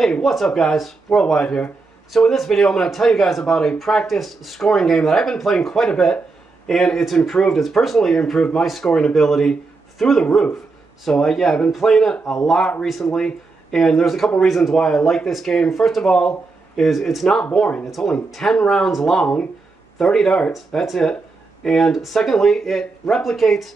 Hey, what's up guys? Worldwide here. So in this video I'm going to tell you guys about a practice scoring game that I've been playing quite a bit and it's improved, it's personally improved my scoring ability through the roof. So uh, yeah, I've been playing it a lot recently and there's a couple reasons why I like this game. First of all is it's not boring. It's only 10 rounds long, 30 darts, that's it. And secondly, it replicates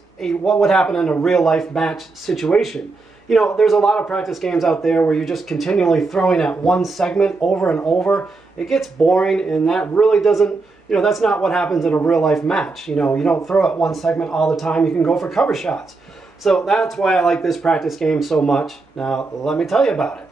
a, what would happen in a real life match situation. You know, there's a lot of practice games out there where you're just continually throwing at one segment over and over. It gets boring and that really doesn't, you know, that's not what happens in a real life match. You know, you don't throw at one segment all the time. You can go for cover shots. So that's why I like this practice game so much. Now, let me tell you about it.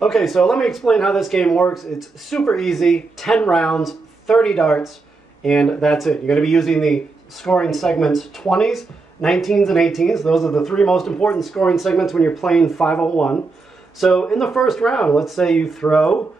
Okay, so let me explain how this game works. It's super easy, 10 rounds, 30 darts, and that's it. You're going to be using the scoring segments 20s, 19s, and 18s. Those are the three most important scoring segments when you're playing 501. So in the first round, let's say you throw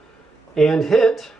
and hit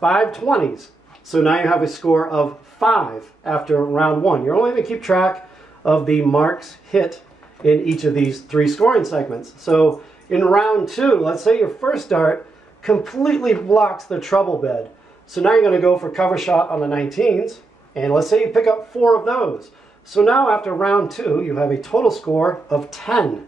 five 20s. So now you have a score of five after round one. You're only going to keep track of the marks hit in each of these three scoring segments. So in round two, let's say your first dart completely blocks the treble bed. So now you're going to go for cover shot on the 19s, and let's say you pick up four of those. So now after round two, you have a total score of 10.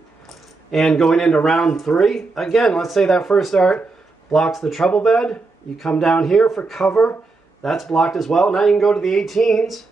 And going into round three, again, let's say that first dart blocks the treble bed. You come down here for cover. That's blocked as well. Now you can go to the 18s,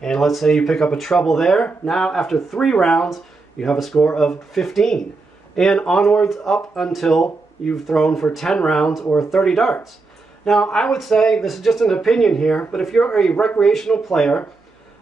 and let's say you pick up a treble there. Now after three rounds, you have a score of 15. And onwards up until you've thrown for 10 rounds or 30 darts. Now, I would say, this is just an opinion here, but if you're a recreational player,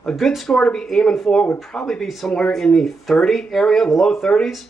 a good score to be aiming for would probably be somewhere in the 30 area, the low 30s.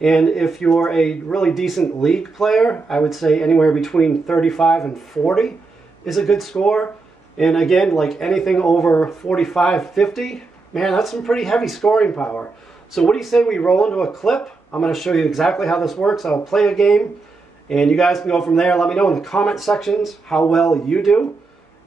And if you're a really decent league player, I would say anywhere between 35 and 40 is a good score. And again, like anything over 45, 50, man, that's some pretty heavy scoring power. So what do you say we roll into a clip? I'm going to show you exactly how this works. I'll play a game and you guys can go from there. Let me know in the comment sections how well you do.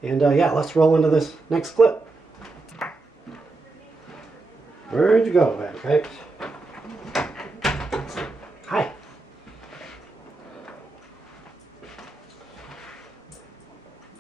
And uh, yeah, let's roll into this next clip. Where'd you go, Van Hi.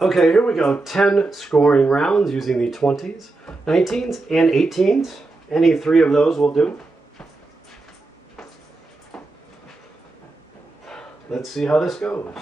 Okay, here we go. 10 scoring rounds using the 20s, 19s, and 18s. Any three of those will do. Let's see how this goes.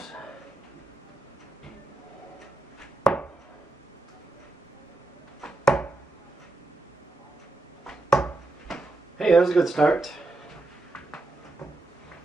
Hey, that was a good start.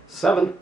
Seven.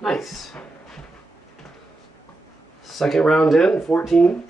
Nice. Second round in, 14.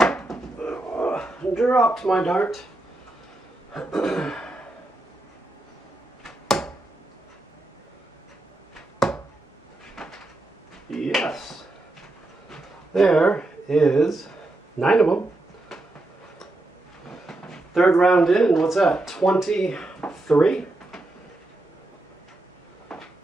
Uh, dropped my dart. yes. There is nine of them. Third round in, what's that? 23?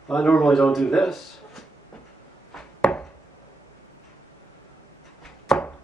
I normally don't do this.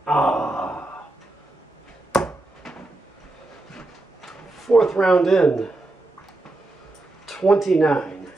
Ah. Fourth round in, 29.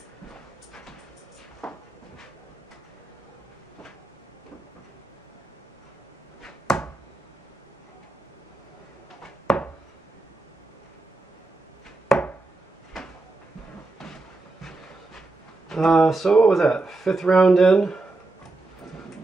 Uh, so what was that? Fifth round in,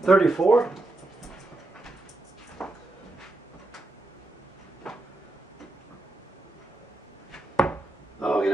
34.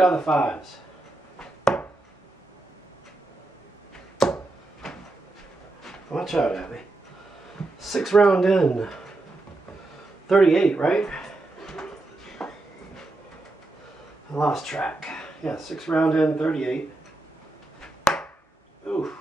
The fives. Watch out, Abby. Six round in, 38, right? I lost track. Yeah, six round in, 38. Oof.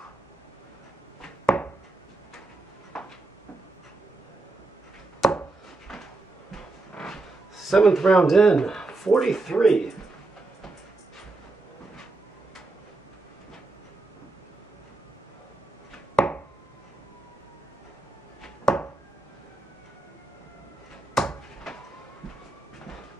Seventh round in, 43.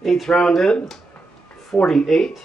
Eighth round in, 48.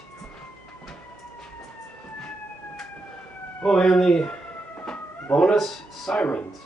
Oh, and the bonus sirens.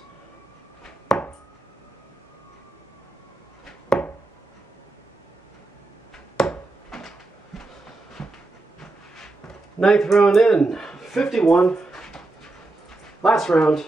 Ninth round in, 51. Last round.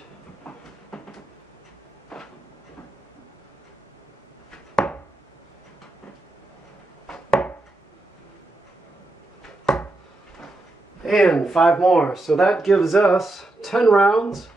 And five more. So that gives us 10 rounds,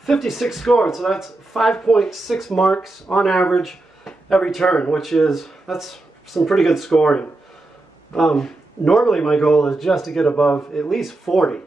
56 scores. So that's 5.6 marks on average every turn, which is, that's some pretty good scoring. Um, normally my goal is just to get above at least 40.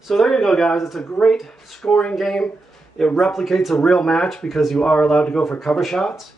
So there you go guys, it's a great scoring game. It replicates a real match because you are allowed to go for cover shots.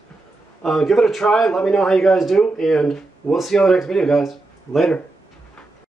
Uh, give it a try, let me know how you guys do, and we'll see you on the next video guys. Later.